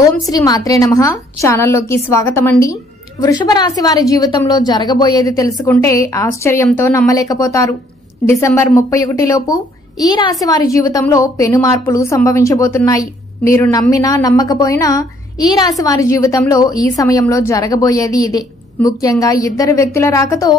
ఓం శ్రీ మాత్రే నమ. ఛానల్లోకి స్వాగతం అండి వృషభ రాశి వారి జీవితంలో జరగబోయేది తెలుసుకుంటే ఆశ్చర్యంతో నమ్మలేకపోతారు. డిసెంబర్ ముప్పై ఒకటిలోపు ఈ రాశి వారి జీవితంలో పెను మార్పులు సంభవించబోతున్నాయి. మీరు నమ్మినా నమ్మకపోయినా ఈ రాశి వారి జీవితంలో ఈ సమయంలో జరగబోయేది ఇదే. ముఖ్యంగా ఇద్దరు వ్యక్తుల రాకతో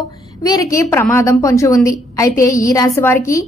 వీరికి ప్రమాదం పొంచి ఉంది. అయితే ఈ రాశి వారికి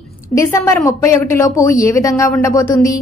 డిసెంబర్ ముప్పై ఒకటిలోపు ఏ విధంగా ఉండబోతుంది?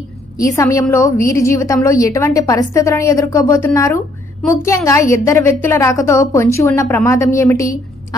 ఈ సమయంలో వీరి జీవితంలో ఎటువంటి పరిస్థితులను ఎదుర్కోబోతున్నారు? ముఖ్యంగా ఇద్దరు వ్యక్తుల రాకతో పొంచి ఉన్న ప్రమాదం ఏమిటి?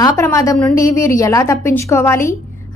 ఆ ప్రమాదం నుండి వీరు ఎలా తప్పించుకోవాలి?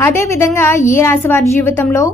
అదేవిధంగా ఈ రాశివారి జీవితంలో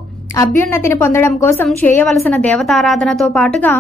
అభ్యున్నతిని పొందడం కోసం చేయవలసిన దేవతారాధనతో పాటుగా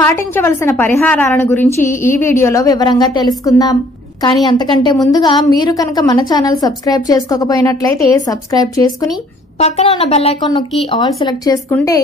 పాటించవలసిన పరిహారాలను గురించి ఈ వీడియోలో వివరంగా తెలుసుకుందాం. కానీ అంతకంటే ముందుగా మీరు కనుక మన ఛానల్ సబ్స్క్రైబ్ చేసుకోకపోయినట్లయితే సబ్స్క్రైబ్ చేసుకుని పక్కన ఉన్న బెల్ ఐకాన్ నొక్కి ఆల్ సెలెక్ట్ చేసుకుంటే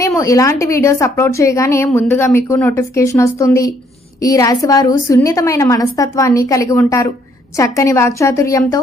మేము ఇలాంటి వీడియోస్ అప్లోడ్ చేయగానే ముందుగా మీకు నోటిఫికేషన్ వస్తుంది. ఈ రాశివారు సున్నితమైన మనస్తత్వాన్ని కలిగి ఉంటారు. చక్కని వాక్చాతుర్యంతో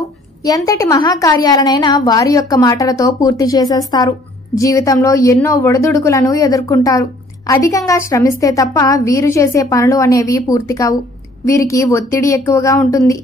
ఎంతటి మహాకార్యాలనైనా వారి యొక్క మాటలతో పూర్తి చేసేస్తారు. జీవితంలో ఎన్నో ఒడదుడుకులను ఎదుర్కొంటారు. అధికంగా శ్రమిస్తే తప్ప వీరు చేసే పనులు అనేవి పూర్తి కావు. వీరికి ఒత్తిడి ఎక్కువగా ఉంటుంది.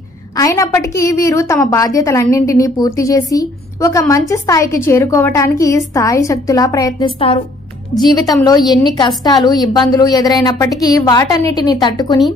అయినప్పటికీ వీరు తమ బాధ్యతలన్నింటినీ పూర్తి చేసి ఒక మంచి స్థాయికి చేరుకోవటానికి స్థాయి శక్తులా ప్రయత్నిస్తారు. జీవితంలో ఎన్ని కష్టాలు ఇబ్బందులు ఎదురైనప్పటికీ వాటన్నిటిని తట్టుకుని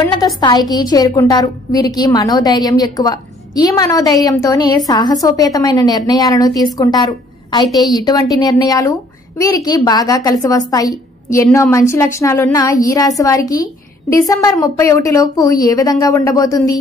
ఉన్నత స్థాయికి చేరుకుంటారు. వీరికి మనోధైర్యం ఎక్కువ. ఈ మనోధైర్యంతోనే సాహసోపేతమైన నిర్ణయాలను తీసుకుంటారు. అయితే ఇటువంటి నిర్ణయాలు వీరికి బాగా కలిసి వస్తాయి. ఎన్నో మంచి లక్షణాలున్న ఈ రాశి వారికి డిసెంబర్ ముప్పై ఒకటిలోపు ఏ విధంగా ఉండబోతుంది?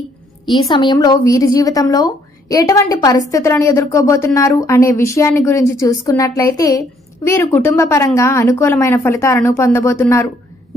ఈ సమయంలో వీరి జీవితంలో ఎటువంటి పరిస్థితులను ఎదుర్కోబోతున్నారు అనే విషయాన్ని గురించి చూసుకున్నట్లయితే వీరు కుటుంబ పరంగా అనుకూలమైన ఫలితాలను పొందబోతున్నారు.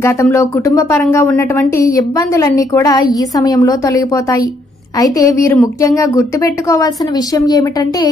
గతంలో కుటుంబ పరంగా ఉన్నటువంటి ఇబ్బందులన్నీ కూడా ఈ సమయంలో తొలగిపోతాయి. అయితే వీరు ముఖ్యంగా గుర్తుపెట్టుకోవాల్సిన విషయం ఏమిటంటే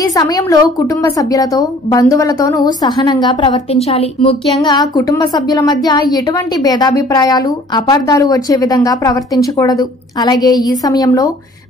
ఈ సమయంలో కుటుంబ సభ్యులతో బంధువులతోనూ సహనంగా ప్రవర్తించాలి. ముఖ్యంగా కుటుంబ సభ్యుల మధ్య ఎటువంటి భేదాభిప్రాయాలు అపార్థాలు వచ్చే విధంగా ప్రవర్తించకూడదు. అలాగే ఈ సమయంలో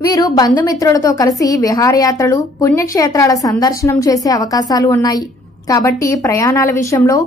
వీరు బంధుమిత్రులతో కలిసి విహారయాత్రలు పుణ్యక్షేత్రాల సందర్శనం చేసే అవకాశాలు ఉన్నాయి. కాబట్టి ప్రయాణాల విషయంలో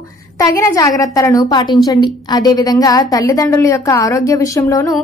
తగిన జాగ్రత్తలను పాటించండి. అదేవిధంగా తల్లిదండ్రుల యొక్క ఆరోగ్య విషయంలోనూ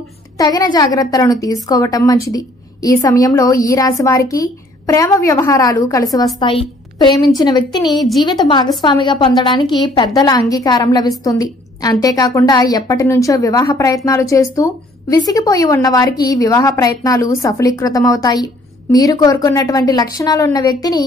తగిన జాగ్రత్తలను తీసుకోవటం మంచిది. ఈ సమయంలో ఈ రాశి వారికి ప్రేమ వ్యవహారాలు కలిసి వస్తాయి. ప్రేమించిన వ్యక్తిని జీవిత భాగస్వామిగా పొందడానికి పెద్దల అంగీకారం లభిస్తుంది. అంతేకాకుండా ఎప్పటి నుంచో వివాహ ప్రయత్నాలు చేస్తూ విసిగిపోయి ఉన్నవారికి వివాహ ప్రయత్నాలు సఫలీకృతమవుతాయి. మీరు కోరుకున్నటువంటి లక్షణాలున్న వ్యక్తిని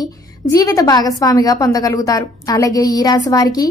జీవిత భాగస్వామిగా పొందగలుగుతారు. అలాగే ఈ రాశి వారికి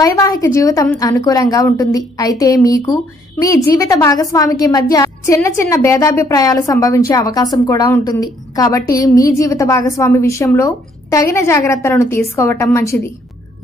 వైవాహిక జీవితం అనుకూలంగా ఉంటుంది. అయితే మీకు మీ జీవిత భాగస్వామికి మధ్య చిన్న చిన్న భేదాభిప్రాయాలు సంభవించే అవకాశం కూడా ఉంటుంది. కాబట్టి మీ జీవిత భాగస్వామి విషయంలో తగిన జాగ్రత్తలను తీసుకోవటం మంచిది.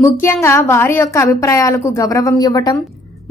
ముఖ్యంగా వారి యొక్క అభిప్రాయాలకు గౌరవం ఇవ్వటం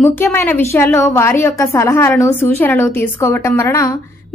ముఖ్యమైన విషయాల్లో వారి యొక్క సలహాలను సూచనలు తీసుకోవటం వలన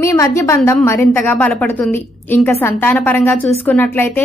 మీ మధ్య బంధం మరింతగా బలపడుతుంది. ఇంకా సంతానపరంగా చూసుకున్నట్లయితే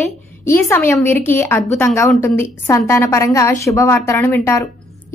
ఈ సమయం వీరికి అద్భుతంగా ఉంటుంది. సంతానపరంగా శుభవార్తలను వింటారు.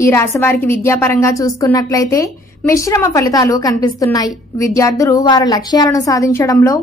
ఈ రాశివారికి విద్యాపరంగా చూసుకున్నట్లయితే మిశ్రమ ఫలితాలు కనిపిస్తున్నాయి. విద్యార్థులు వారి లక్ష్యాలను సాధించడంలో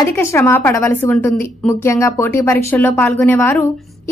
అధిక శ్రమ పడవలసి ఉంటుంది. ముఖ్యంగా పోటీ పరీక్షల్లో పాల్గొనేవారు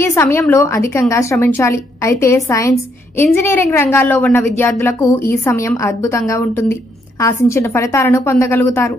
ఈ సమయంలో అధికంగా శ్రమించాలి. అయితే సైన్స్ ఇంజనీరింగ్ రంగాల్లో ఉన్న విద్యార్థులకు ఈ సమయం అద్భుతంగా ఉంటుంది. ఆశించిన ఫలితాలను పొందగలుగుతారు.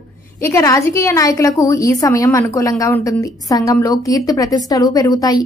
ఇక రాజకీయ నాయకులకు ఈ సమయం అనుకూలంగా ఉంటుంది. సంఘంలో కీర్తి ప్రతిష్టలు పెరుగుతాయి.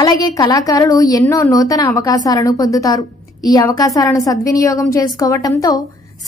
అలాగే కళాకారులు ఎన్నో నూతన అవకాశాలను పొందుతారు. ఈ అవకాశాలను సద్వినియోగం చేసుకోవటంతో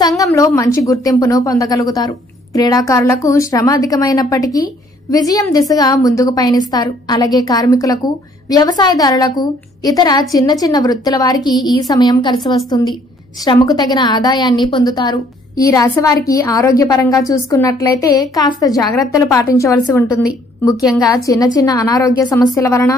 సంఘంలో మంచి గుర్తింపును పొందగలుగుతారు. క్రీడాకారులకు శ్రమ అధికమైనప్పటికీ విజయం దిశగా ముందుకు పయనిస్తారు. అలాగే కార్మికులకు వ్యవసాయదారులకు ఇతర చిన్న చిన్న వృత్తుల వారికి ఈ సమయం కలిసి వస్తుంది. శ్రమకు తగిన ఆదాయాన్ని పొందుతారు. ఈ రాశి వారికి ఆరోగ్యపరంగా చూసుకున్నట్లయితే కాస్త జాగ్రత్తలు పాటించవలసి ఉంటుంది. ముఖ్యంగా చిన్న చిన్న అనారోగ్య సమస్యల వలన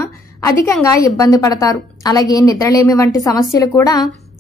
అధికంగా ఇబ్బంది పడతారు. అలాగే నిద్రలేమి వంటి సమస్యలు కూడా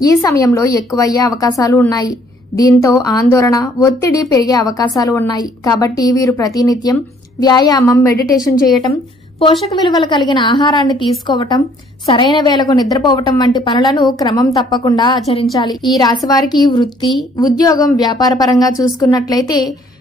ఈ సమయంలో ఎక్కువయ్యే అవకాశాలు ఉన్నాయి. దీంతో ఆందోళన ఒత్తిడి పెరిగే అవకాశాలు ఉన్నాయి. కాబట్టి వీరు ప్రతినిత్యం వ్యాయామం మెడిటేషన్ చేయటం పోషక విలువలు కలిగిన ఆహారాన్ని తీసుకోవటం సరైన వేళకు నిద్రపోవటం వంటి పనులను క్రమం తప్పకుండా ఆచరించాలి. ఈ రాశి వారికి వృత్తి ఉద్యోగం వ్యాపారపరంగా చూసుకున్నట్లయితే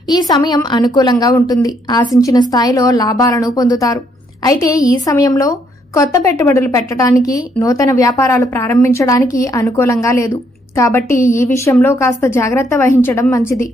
ఈ సమయం అనుకూలంగా ఉంటుంది. ఆశించిన స్థాయిలో లాభాలను పొందుతారు. అయితే ఈ సమయంలో కొత్త పెట్టుబడులు పెట్టడానికి నూతన వ్యాపారాలు ప్రారంభించడానికి అనుకూలంగా లేదు. కాబట్టి ఈ విషయంలో కాస్త జాగ్రత్త వహించడం మంచిది.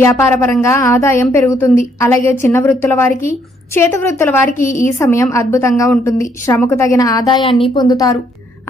వ్యాపారపరంగా ఆదాయం పెరుగుతుంది. అలాగే చిన్న వృత్తుల వారికి చేతి వృత్తుల వారికి ఈ సమయం అద్భుతంగా ఉంటుంది. శ్రమకు తగిన ఆదాయాన్ని పొందుతారు.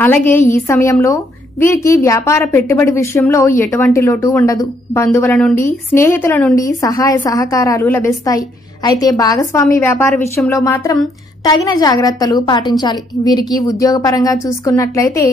అలాగే ఈ సమయంలో వీరికి వ్యాపార పెట్టుబడి విషయంలో ఎటువంటి లోటు ఉండదు. బంధువుల నుండి స్నేహితుల నుండి సహాయ సహకారాలు లభిస్తాయి. అయితే భాగస్వామి వ్యాపార విషయంలో మాత్రం తగిన జాగ్రత్తలు పాటించాలి. వీరికి ఉద్యోగపరంగా చూసుకున్నట్లయితే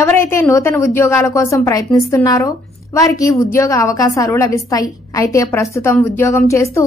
ఎవరైతే నూతన ఉద్యోగాల కోసం ప్రయత్నిస్తున్నారో వారికి ఉద్యోగ అవకాశాలు లభిస్తాయి. అయితే ప్రస్తుతం ఉద్యోగం చేస్తూ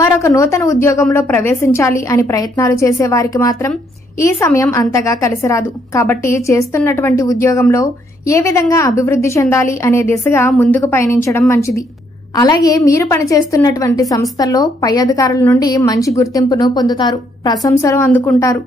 మరొక నూతన ఉద్యోగంలో ప్రవేశించాలి అని ప్రయత్నాలు చేసే వారికి మాత్రం ఈ సమయం అంతగా కలిసిరాదు కాబట్టి చేస్తున్నటువంటి ఉద్యోగంలో ఏ విధంగా అభివృద్ధి చెందాలి అనే దిశగా ముందుకు పయనించడం మంచిది. అలాగే మీరు పనిచేస్తున్నటువంటి సంస్థల్లో పై అధికారుల నుండి మంచి గుర్తింపును పొందుతారు. ప్రశంసలు అందుకుంటారు.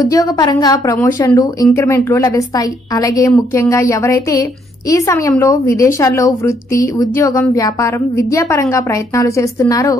ఉద్యోగపరంగా ప్రమోషన్లు ఇంక్రిమెంట్లు లభిస్తాయి. అలాగే ముఖ్యంగా ఎవరైతే ఈ సమయంలో విదేశాల్లో వృత్తి ఉద్యోగం వ్యాపారం విద్యాపరంగా ప్రయత్నాలు చేస్తున్నారో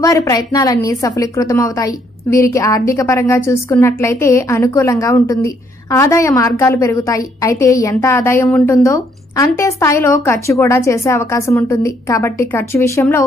వారి ప్రయత్నాలన్నీ సఫలీకృతమవుతాయి. వీరికి ఆర్థిక పరంగా చూసుకున్నట్లయితే అనుకూలంగా ఉంటుంది. ఆదాయ మార్గాలు పెరుగుతాయి. అయితే ఎంత ఆదాయం ఉంటుందో అంతే స్థాయిలో ఖర్చు కూడా చేసే అవకాశం ఉంటుంది. కాబట్టి ఖర్చు విషయంలో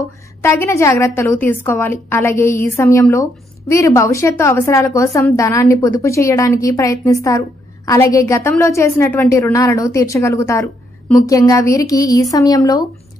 తగిన జాగ్రత్తలు తీసుకోవాలి. అలాగే ఈ సమయంలో వీరు భవిష్యత్తు అవసరాల కోసం ధనాన్ని పొదుపు చేయడానికి ప్రయత్నిస్తారు. అలాగే గతంలో చేసినటువంటి రుణాలను తీర్చగలుగుతారు. ముఖ్యంగా వీరికి ఈ సమయంలో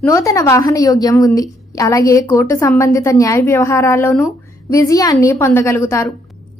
నూతన వాహన యోగ్యం ఉంది. అలాగే కోర్టు సంబంధిత న్యాయ వ్యవహారాల్లోనూ విజయాన్ని పొందగలుగుతారు.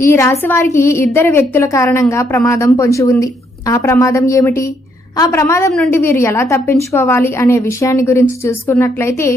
ఈ రాశి వారికి ఇద్దరు వ్యక్తుల కారణంగా ప్రమాదం పొంచి ఉంది. ఆ ప్రమాదం ఏమిటి? ఆ ప్రమాదం నుండి వీరు ఎలా తప్పించుకోవాలి అనే విషయాన్ని గురించి చూసుకున్నట్లయితే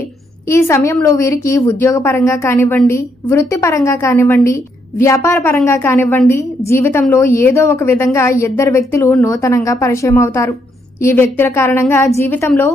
ఈ సమయంలో వీరికి ఉద్యోగపరంగా కానివ్వండి వృత్తిపరంగా కానివ్వండి వ్యాపారపరంగా కానివ్వండి జీవితంలో ఏదో ఒక విధంగా ఇద్దరు వ్యక్తులు నూతనంగా పరిచయం అవుతారు ఈ వ్యక్తుల కారణంగా జీవితంలో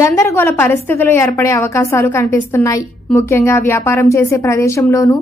గందరగోళ పరిస్థితులు ఏర్పడే అవకాశాలు కనిపిస్తున్నాయి. ముఖ్యంగా వ్యాపారం చేసే ప్రదేశంలోనూ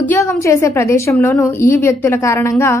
ఉద్యోగం చేసే ప్రదేశంలోనూ ఈ వ్యక్తుల కారణంగా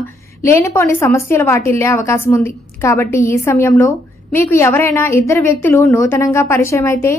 లేనిపోని సమస్యలు వాటిల్లే అవకాశం ఉంది. కాబట్టి ఈ సమయంలో మీకు ఎవరైనా ఇద్దరు వ్యక్తులు నూతనంగా పరిచయం అయితే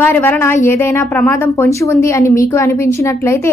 వారి వలన ఏదైనా ప్రమాదం పొంచి ఉంది అని మీకు అనిపించినట్లయితే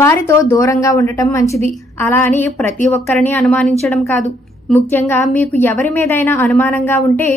వారితో దూరంగా ఉండటం మంచిది. అలా అని ప్రతి ఒక్కరిని అనుమానించడం కాదు. ముఖ్యంగా మీకు ఎవరి మీదైనా అనుమానంగా ఉంటే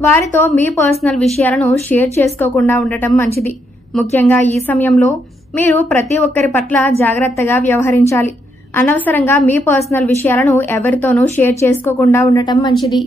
వారితో మీ పర్సనల్ విషయాలను షేర్ చేసుకోకుండా ఉండటం మంచిది. ముఖ్యంగా ఈ సమయంలో మీరు ప్రతి ఒక్కరి పట్ల జాగ్రత్తగా వ్యవహరించాలి. అనవసరంగా మీ పర్సనల్ విషయాలను ఎవరితోనూ షేర్ చేసుకోకుండా ఉండటం మంచిది.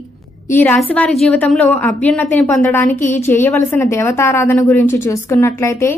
ఈ రాశివారి జీవితంలో అభ్యున్నతిని పొందడానికి చేయవలసిన దేవతారాధన గురించి చూసుకున్నట్లయితే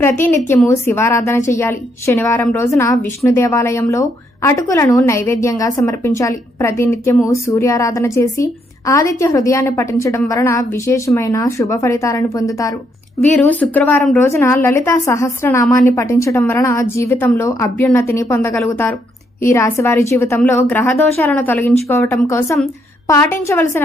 ప్రతి నిత్యము శివారాధన చెయ్యాలి. శనివారం రోజున విష్ణు దేవాలయంలో అటుకులను నైవేద్యంగా సమర్పించాలి. ప్రతినిత్యము సూర్యారాధన చేసి ఆదిత్య హృదయాన్ని పఠించడం వలన విశేషమైన శుభ ఫలితాలను పొందుతారు. వీరు శుక్రవారం రోజున లలిత సహస్రనామాన్ని పఠించడం వలన జీవితంలో అభ్యున్నతిని పొందగలుగుతారు. ఈ రాశివారి జీవితంలో గ్రహ దోషాలను తొలగించుకోవటం కోసం పాటించవలసిన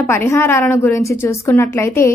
పరిహారాలను గురించి చూసుకున్నట్లయితే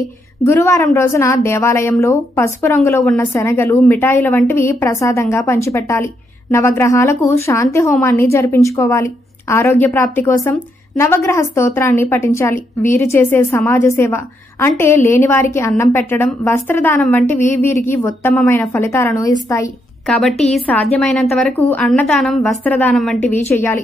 గురువారం రోజున దేవాలయంలో పసుపు రంగులో ఉన్న శనగలు మిఠాయిల వంటివి ప్రసాదంగా పంచిపెట్టాలి. నవగ్రహాలకు శాంతి హోమాన్ని జరిపించుకోవాలి. ఆరోగ్య ప్రాప్తి కోసం నవగ్రహ స్తోత్రాన్ని పఠించాలి. వీరు చేసే సమాజ సేవ అంటే లేనివారికి అన్నం పెట్టడం వస్త్రదానం వంటివి వీరికి ఉత్తమమైన ఫలితాలను ఇస్తాయి. కాబట్టి సాధ్యమైనంత వరకు అన్నదానం వస్త్రదానం వంటివి చేయాలి.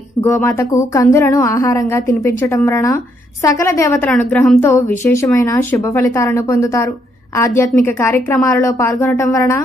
గోమాతకు కందులను ఆహారంగా తినిపించటం వలన సకల దేవతల అనుగ్రహంతో విశేషమైన శుభ ఫలితాలను పొందుతారు. ఆధ్యాత్మిక కార్యక్రమాలలో పాల్గొనటం వలన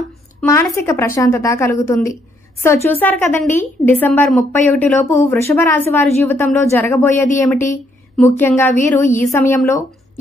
మానసిక ప్రశాంతత కలుగుతుంది. సో చూశారు కదండి డిసెంబర్ ముప్పై ఒకటిలోపు వృషభ రాశి వారి జీవితంలో జరగబోయేది ఏమిటి? ముఖ్యంగా వీరు ఈ సమయంలో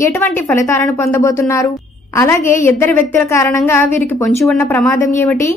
ఎటువంటి ఫలితాలను పొందబోతున్నారు? అలాగే ఇద్దరు వ్యక్తుల కారణంగా వీరికి పొంచి ఉన్న ప్రమాదం ఏమిటి?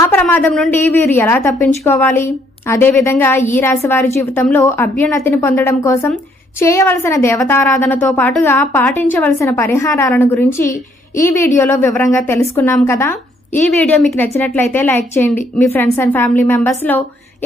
ఆ ప్రమాదం నుండి వీరు ఎలా తప్పించుకోవాలి? అదేవిధంగా ఈ రాశి వారి జీవితంలో అభ్యున్నతిని పొందడం కోసం చేయవలసిన దేవతారాధనతో పాటుగా పాటించవలసిన పరిహారాలను గురించి ఈ వీడియోలో వివరంగా తెలుసుకున్నాం కదా. ఈ వీడియో మీకు నచ్చినట్లయితే లైక్ చేయండి. మీ ఫ్రెండ్స్ అండ్ ఫ్యామిలీ మెంబర్స్లో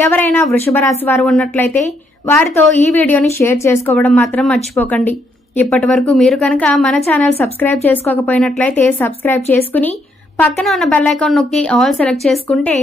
ఎవరైనా వృషభ రాశి వారు ఉన్నట్లయితే వారితో ఈ వీడియోని షేర్ చేసుకోవడం మాత్రం మర్చిపోకండి. ఇప్పటి వరకు మీరు కనుక మన ఛానల్ సబ్స్క్రైబ్ చేసుకోకపోయినట్లయితే సబ్స్క్రైబ్ చేసుకుని పక్కన ఉన్న బెల్ ఐకాన్ నొక్కి ఆల్ సెలెక్ట్ చేసుకుంటే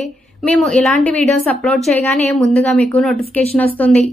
మేము ఇలాంటి వీడియోస్ అప్లోడ్ చేయగానే ముందుగా మీకు నోటిఫికేషన్ వస్తుంది.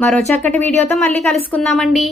మరో చక్కటి వీడియోతో మళ్ళీ కలుసుకుందామండి.